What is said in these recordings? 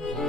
Yeah.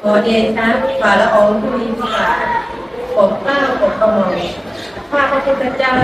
ขอเดชะฝ่าละอองธุลีพระบาทปกเกล้าปกกระหม่อมข้าพระพุทธเจ้า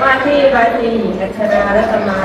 ว่าที่ราชินีอัชรารัตมา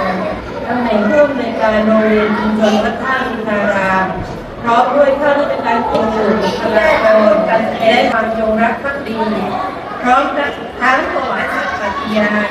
ตำแหน่งผู้อำนวยการโรงเรียนชุมชนวัดท่าอินทารามพร้อมด้วยข้าราชการครูบุคลากรและความจงรักภักดี พร้อมทั้งถวายสัตย์ปฏิญาณ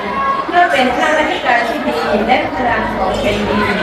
เพื่อเป็นข้าราชการที่ดีและพลังของแผ่นดิน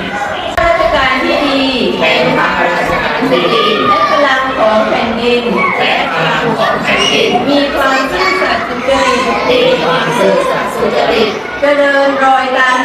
ข้าราชการที่ดีเป็นข้าราช สิริและพลังของแผ่นดินและพลังของแผ่นดิน มีความซื่อสัตย์สุจริตมีความซื่อสัตย์สุจริตเจริญรอยตาม